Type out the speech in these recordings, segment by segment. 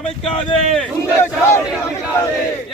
அமைக்காதே.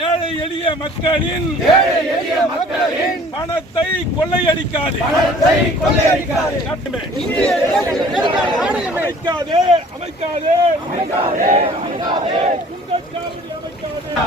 ஏழை எளிய மக்களின் பணத்தை கொள்ளையடிக்காதே. அமைக்காதே அமைக்காதே.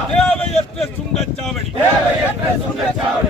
தேவையற்ற சுங்கச்சாவடி.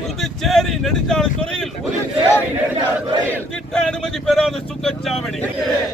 புதுச்சேரி நெடுஞ்சாலைத்துறையில் திட்ட அனுமதி பெறாத சுங்கச்சாவடி.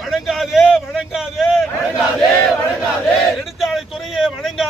வழங்காதே வழங்காதே.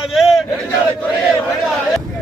வழங்காதே வழங்காதே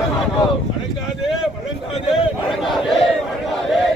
வழங்காதே வழங்காதே வழங்காதே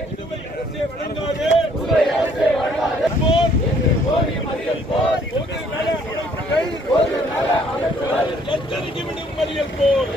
புதுவை அரசே வழங்காதே புதுவை அரசே வழங்காதே பொது நல அமைப்புகள் எச்சரிக்கை விடும் மறியல் போர்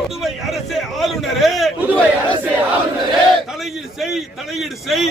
புதுவை அரசே ஆளுநரே புதுவை அரசே ஆளுநரே தலையீடு செய் தலையீடு செய்.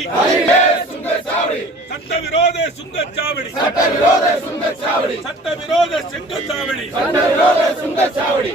சட்டவிரோத சுங்கச்சாவடி சட்டவிரோத சுங்கச்சாவடி சட்டவிரோத சுங்கச்சாவடி சட்டவிரோத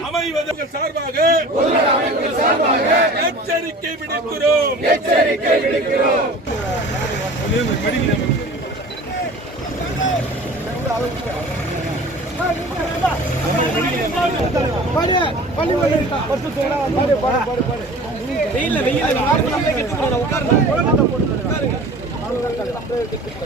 அமைவதற்கு சார்பாக எச்சரிக்கை விடுக்கிறோம். எச்சரிக்கை விடுக்கிறோம்.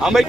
அமை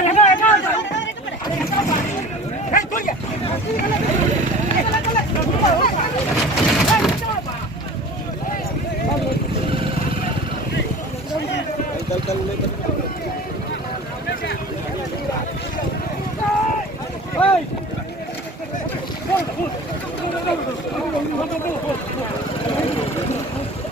என்ன என்ன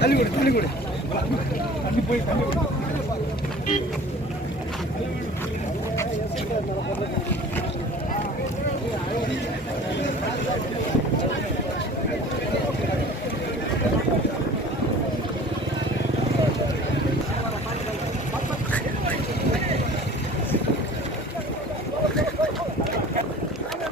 தள்ளி கொடு தள்ளி கொடு தள்ளி போய் தள்ளி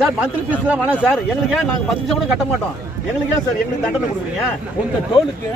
சார் மந்த்லி ஃபீஸ் எல்லாம் வேணாம் சார். எங்களுக்கு ஏன் நாங்க பத்து நிமிஷம் கூட கட்ட மாட்டோம்? எங்களுக்கு ஏன் சார் எங்களுக்கு தண்டனை கொடுக்குறீங்க? உங்க டோலுக்கு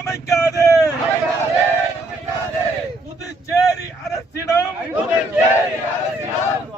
அமைக்காது அமைக்காதே புதுச்சேரி அரசிடம்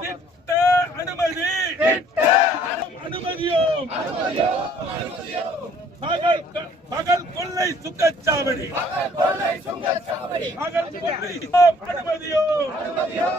திட்ட அனுமதி. அனுமதியும். பகல் க- பகல் கொள்ளை சுங்கச்சாவடி. பகல் அனுமதியோ அனுமதியோ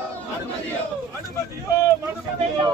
அனுமதியோ அனுமதியோ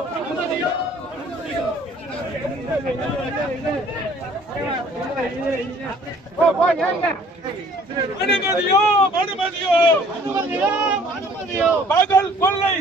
அனுமதியோ அனுமதியோ அனுமதியோ பகல் கொள்ளை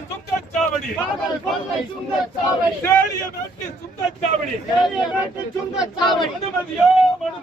சுங்கச்சாவடி. சேரிய மேட்டு சுங்கச்சாவடி. அனுமதியோ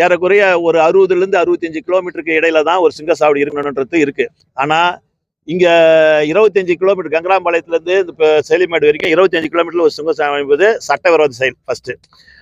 ஏறக்குறைய ஒரு அறுபதுலேருந்து அறுபத்தஞ்சு கிலோமீட்டருக்கு இடையில தான் ஒரு சிங்கசாவடி இருக்கணுன்றது இருக்குது ஆனால் இங்கே இருபத்தஞ்சு கிலோமீட்டர் கங்கராம்பாளையத்துலேருந்து இந்த சேலிமேடு வரைக்கும் இருபத்தஞ்சு கிலோமீட்டரில் ஒரு சிங்கசாவடி என்பது சட்டவிரோத செயல் ஃபஸ்ட்டு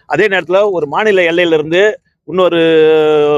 அதே நேரத்தில் ஒரு மாநில எல்லையிலேருந்து இன்னொரு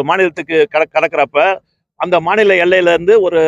மாநிலத்துக்கு கட கடக்கிறப்ப அந்த மாநில எல்லையிலேருந்து ஒரு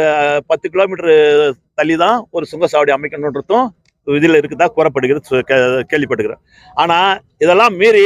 பத்து கிலோமீட்டர் தள்ளி தான் ஒரு சுங்கசாவடி அமைக்கணுன்றதும் இதில் இருக்குதா கூறப்படுகிறது கே- கேள்விப்படுகிறேன். ஆனால் இதெல்லாம் மீறி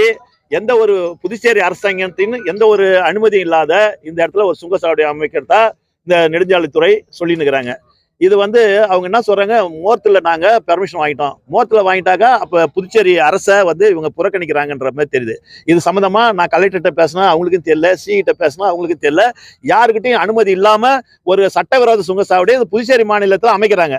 எந்த ஒரு புதுச்சேரி அரசாங்கத்தின் எந்த ஒரு அனுமதியும் இல்லாத இந்த இடத்துல ஒரு சுங்கசாவடி அமைக்கிறதா இந்த நெடுஞ்சாலைத்துறை சொல்லினுக்கிறாங்க இது வந்து அவங்க என்ன சொல்றாங்க? மோர்த்தில் நாங்கள் பெர்மிஷன் வாங்கிட்டோம். மோர்த்தில் வாங்கிட்டாக்கா அப்போ புதுச்சேரி அரசை வந்து இவங்க புறக்கணிக்கிறாங்கன்ற மாதிரி தெரியுது. இது சம்மந்தமாக நான் கலெக்டர்கிட்ட பேசினா அவங்களுக்கும் தெரியல சிகிட்ட பேசினா அவங்களுக்கும் தெரியல. யாருக்கிட்டையும் அனுமதி இல்லாமல் ஒரு சட்டவிரோத சுங்கசாவடி இது புதுச்சேரி மாநிலத்தில் அமைக்கிறாங்க.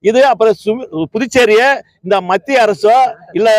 இது அப்புறம் சு- புதுச்சேரியை இந்த மத்திய அரசோ இல்லை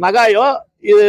நகாயோ இது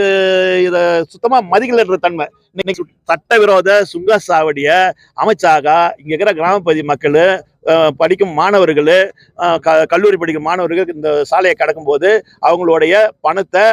இதை சுத்தமாக மதிக்கலன்ற தன்மை. இன்னைக்கு சட்டவிரோத சுங்கசாவடிய அமைச்சாக இங்கே இருக்கிற கிராமப்பகுதி மக்கள் படிக்கும் மாணவர்கள் கல்லூரி படிக்கும் மாணவர்கள் இந்த சாலையை கடக்கும்போது அவங்களுடைய பணத்தை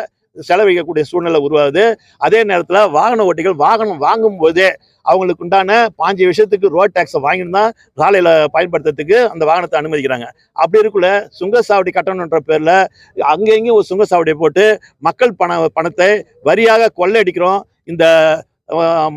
செலவழிக்கக்கூடிய சூழ்நிலை உருவாகுது. அதே நேரத்தில் வாகன ஓட்டிகள் வாகனம் வாங்கும் போதே அவங்களுக்கு உண்டான பாஞ்சு விஷயத்துக்கு ரோட் டேக்ஸை வாங்கிட்டு தான் சாலையில் பயன்படுத்துறதுக்கு அந்த வாகனத்தை அனுமதிக்கிறாங்க. அப்படி இருக்குள்ள சுங்கசாவடி கட்டணுன்ற பேரில் அங்கே இங்கேயும் ஒரு சுங்கசாவடியை போட்டு மக்கள் பண பணத்தை வரியாக கொள்ளையடிக்கிறோம். இந்த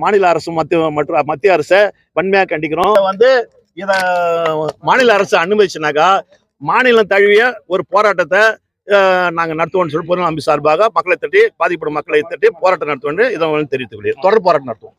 மாநில அரசு மத்திய மற்றும் மத்திய அரசை வன்மையாக கண்டிக்கிறோம். வந்து இதை மாநில அரசு அனுமதிச்சுனாக்கா மாநிலம் தழுவிய ஒரு போராட்டத்தை நாங்கள் நடத்துவோம்னு சொல்லி பொருள் அம்பி சார்பாக மக்களை தட்டி பாதிக்கப்படும் மக்களை தட்டி போராட்டம் நடத்துவோம்னு இதை வந்து தெரிவித்துக் கொள்கிறேன். தொடர் போராட்டம் நடத்துவோம்.